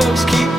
folks keep